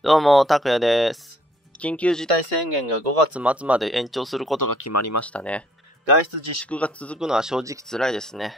どうも、拓也です。緊急事態宣言が5月末まで延長することが決まりましたね。外出自粛が続くのは正直辛いですね。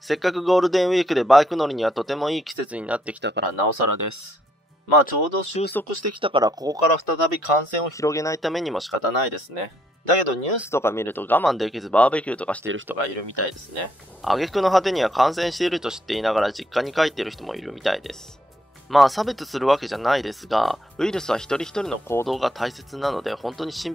せっかくゴールデンウィークでバイク乗りにはとてもいい季節になってきたからなおさらです。まあちょうど収束してきたからここから再び感染を広げないためにも仕方ないですね。だけどニュースとか見ると我慢できずバーベキューとかしている人がいるみたいですね。挙句の果てには感染していると知っていながら実家に帰っている人もいるみたいです。まあ差別するわけじゃないですが、ウイルスは一人一人の行動が大切なので本当に辛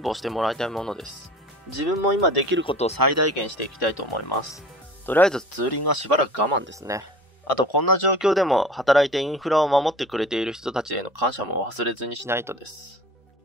抱してもらいたいものです。自分も今できることを最大限していきたいと思います。とりあえずツーリングはしばらく我慢ですね。あとこんな状況でも働いてインフラを守ってくれている人たちへの感謝も忘れずにしないとです。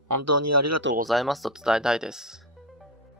本当にありがとうございますと伝えたいです。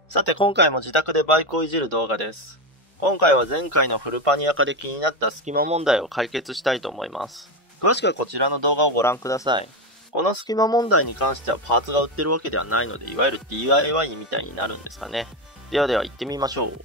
さて今回も自宅でバイクをいじる動画です。今回は前回のフルパニア化で気になった隙間問題を解決したいと思います。詳しくはこちらの動画をご覧ください。この隙間問題に関してはパーツが売ってるわけではないので、いわゆる DIY みたいになるんですかね。ではでは行ってみましょう。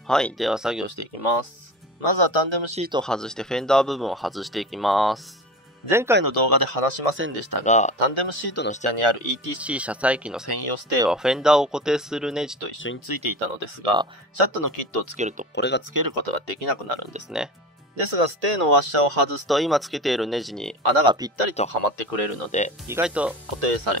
はい、では作業していきます。まずはタンデムシートを外してフェンダー部分を外していきます。前回の動画で話しませんでしたが、タンデムシートの下にある ETC 車載機の専用ステーはフェンダーを固定するネジと一緒についていたのですが、シャットのキットをつけるとこれがつけることができなくなるんですね。ですが、ステーのワッシャーを外すと今つけているネジに穴がぴったりとはまってくれるので、意外と固定され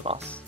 ます。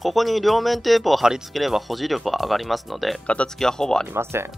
ここに両面テープを貼り付ければ保持力は上がりますので、ガタつきはほぼありません。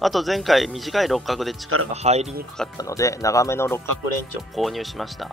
あと前回短い六角で力が入りにくかったので、長めの六角レンチを購入しました。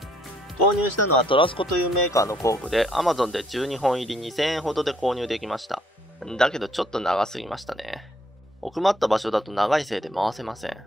購入したのはトラスコというメーカーの工具で Amazon で12本入り2000円ほどで購入できました。だけどちょっと長すぎましたね。奥まった場所だと長いせいで回せません。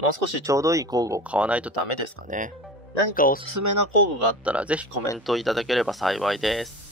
もう少しちょうどいい工具を買わないとダメですかね。何かおすすめな工具があったらぜひコメントいただければ幸いです。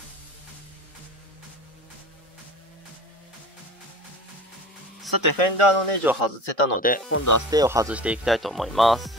さて、フェンダーのネジを外せたので、今度はステーを外していきたいと思います。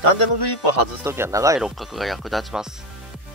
タンデムグリップを外すときは長い六角が役立ちます。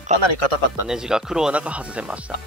かなり硬かったネジが苦労なく外せました。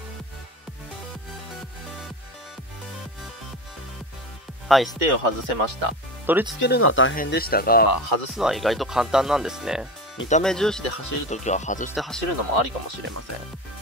はい、ステーを外せました。取り付けるのは大変でしたが、外すのは意外と簡単なんですね。見た目重視で走るときは外して走るのもありかもしれません。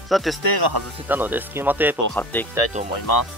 さて、ステーが外せたので隙間テープを貼っていきたいと思います。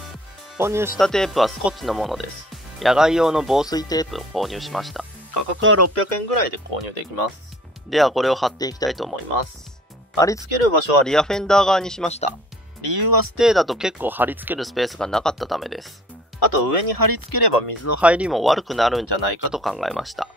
購入したテープはスコッチのものです。野外用の防水テープを購入しました。価格は600円ぐらいで購入できます。ではこれを貼っていきたいと思います。貼り付ける場所はリアフェンダー側にしました。理由はステーだと結構貼り付けるスペースがなかったためです。あと上に貼り付ければ水の入りも悪くなるんじゃないかと考えました。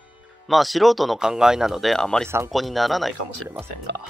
まあ素人の考えなのであまり参考にならないかもしれませんが。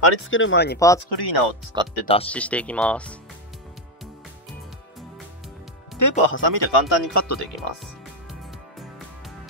貼り付ける前にパーツクリーナーを使って脱脂していきます。テープはハサミで簡単にカットできます。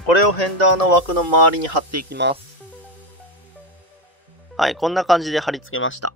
これをフェンダーの枠の周りに貼っていきます。はい、こんな感じで貼り付けました。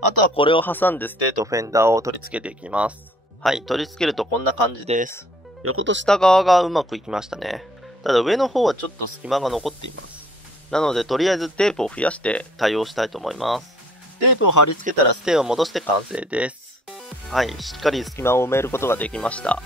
あとはこれを挟んでステーとフェンダーを取り付けていきます。はい、取り付けるとこんな感じです。横と下側がうまくいきましたね。ただ上の方はちょっと隙間が残っています。なのでとりあえずテープを増やして対応したいと思います。テープを貼り付けたらステーを戻して完成です。はい、しっかり隙間を埋めることができました。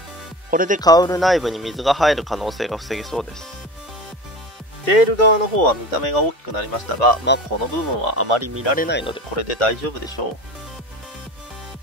これでカウル内部に水が入る可能性が防げそうです。テール側の方は見た目が大きくなりましたが、まあこの部分はあまり見られないのでこれで大丈夫でしょう。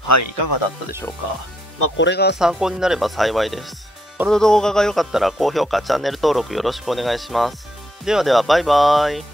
はい、いかがだったでしょうか。まあこれが参考になれば幸いです。この動画が良かったら高評価、チャンネル登録よろしくお願いします。ではでは、バイバーイ。